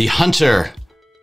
the Hunter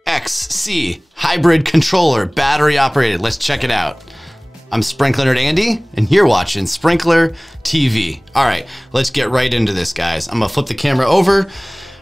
XC hybrid controller, battery operated. Let's check it out. I'm Sprinkler Nerd Andy, and you're watching Sprinkler TV. All right, let's get right into this, guys. I'm gonna flip the camera over.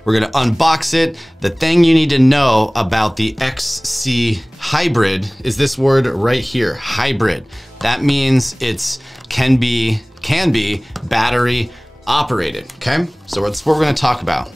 We're gonna unbox it. The thing you need to know about the XC Hybrid is this word right here, hybrid. That means it's can be can be battery operated. Okay, so that's what we're gonna talk about.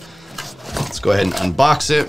Let's go ahead and unbox it.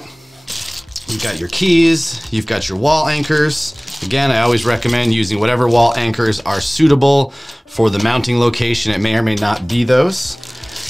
You've got your keys, you've got your wall anchors. Again, I always recommend using whatever wall anchors are suitable for the mounting location. It may or may not be those.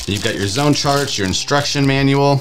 You've got your zone charts, your instruction manual.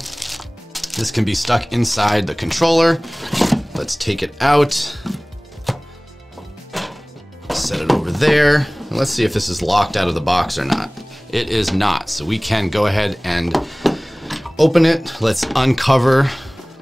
This can be stuck inside the controller. Let's take it out. Set it over there. And let's see if this is locked out of the box or not. It is not, so we can go ahead and open it. Let's uncover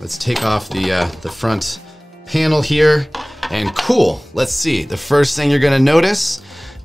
Let's take off the, uh, the front panel here and cool. Let's see. The first thing you're gonna notice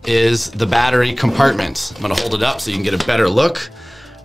is the battery compartment. I'm gonna hold it up so you can get a better look.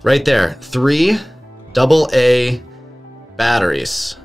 Right there, three double A batteries.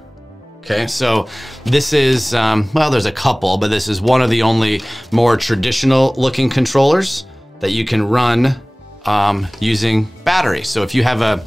Okay, so this is, um, well, there's a couple, but this is one of the only more traditional looking controllers that you can run um, using battery. So if you have a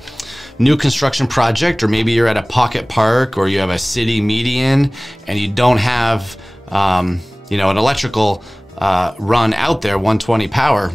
new construction project, or maybe you're at a pocket park or you have a city median and you don't have, um, you know, an electrical uh, run out there, 120 power,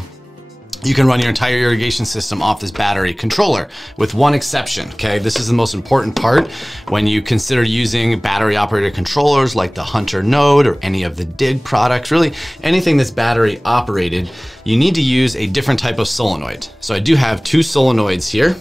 you can run your entire irrigation system off this battery controller with one exception, okay? This is the most important part when you consider using battery operated controllers like the Hunter Node or any of the DIG products, really anything that's battery operated, you need to use a different type of solenoid. So I do have two solenoids here.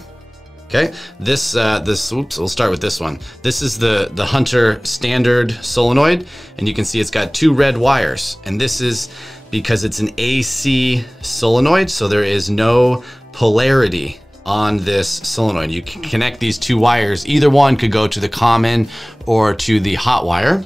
Okay, this, uh, this, we'll start with this one. This is the, the Hunter standard solenoid, and you can see it's got two red wires. And this is because it's an AC solenoid, so there is no polarity on this solenoid. You can connect these two wires. Either one could go to the common or to the hot wire.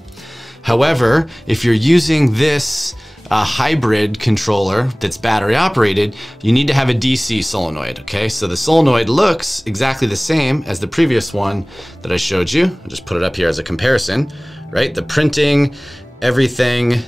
However, if you're using this a hybrid controller that's battery operated, you need to have a DC solenoid, okay? So the solenoid looks exactly the same as the previous one that I showed you. I'll just put it up here as a comparison, right? The printing, everything. You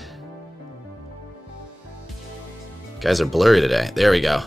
guys are blurry today. There we go.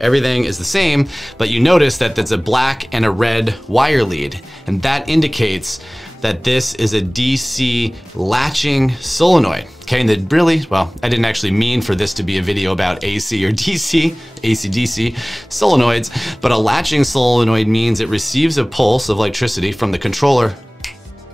Everything is the same, but you notice that there's a black and a red wire lead, and that indicates that this is a DC latching solenoid. Okay, and that really, well, I didn't actually mean for this to be a video about AC or DC, AC-DC solenoids, but a latching solenoid means it receives a pulse of electricity from the controller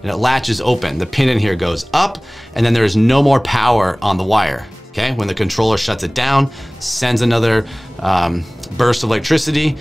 and it latches open. The pin in here goes up and then there is no more power on the wire. Okay, when the controller shuts it down, sends another um, burst of electricity,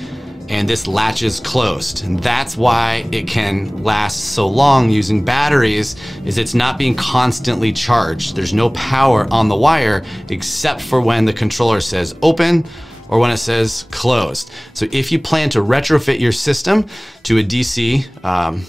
and this latch is closed. And that's why it can last so long using batteries is it's not being constantly charged. There's no power on the wire except for when the controller says open or when it says closed. So if you plan to retrofit your system to a DC um,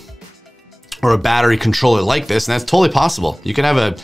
or a battery controller like this, and that's totally possible. You can have a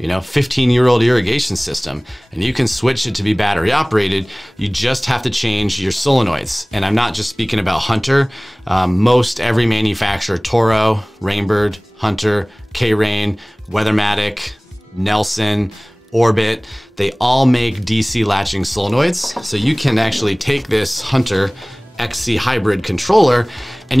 you know, 15 year old irrigation system and you can switch it to be battery operated. You just have to change your solenoids. And I'm not just speaking about Hunter. Um, most every manufacturer, Toro, Rainbird, Hunter, K-Rain, Weathermatic, Nelson, Orbit, they all make DC latching solenoids. So you can actually take this Hunter XC hybrid controller and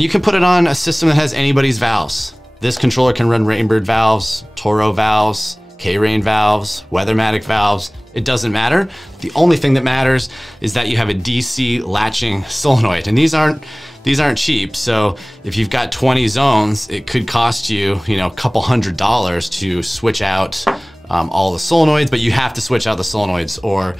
you can put it on a system that has anybody's valves. This controller can run Rainbird valves, Toro valves, K-Rain valves, Weathermatic valves, it doesn't matter. The only thing that matters is that you have a DC latching solenoid. And these aren't these aren't cheap. So if you've got 20 zones, it could cost you, you know, a couple hundred dollars to switch out um, all the solenoids, but you have to switch out the solenoids or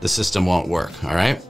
the system won't work, all right?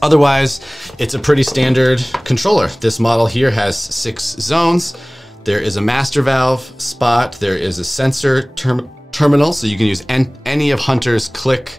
Otherwise, it's a pretty standard controller. This model here has six zones. There is a master valve spot. There is a sensor term terminal, so you can use any of Hunter's Clik,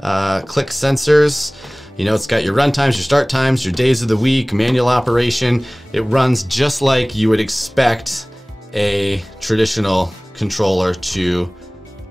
uh, Clik sensors. You know, it's got your run times, your start times, your days of the week, manual operation. It runs just like you would expect a traditional controller to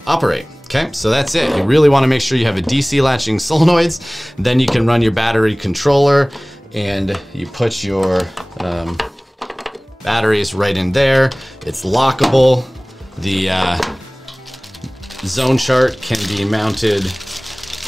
operate. Okay, so that's it. You really wanna make sure you have a DC latching solenoids. Then you can run your battery controller and you put your um, Batteries right in there. It's lockable. The uh, zone chart can be mounted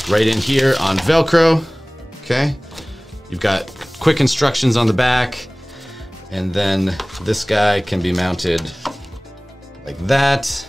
right in here on Velcro. Okay. You've got quick instructions on the back. And then this guy can be mounted like that.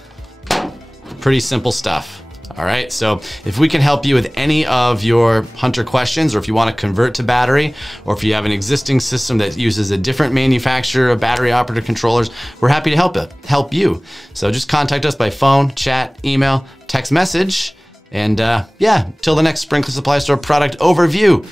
Pretty simple stuff. All right, so if we can help you with any of your Hunter questions, or if you want to convert to battery, or if you have an existing system that uses a different manufacturer of battery operator controllers, we're happy to help it, help you. So just contact us by phone, chat, email, text message, and uh, yeah, till the next Sprinkler Supply Store product overview.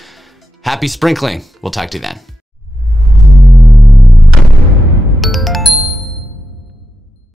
Happy sprinkling. We'll talk to you then.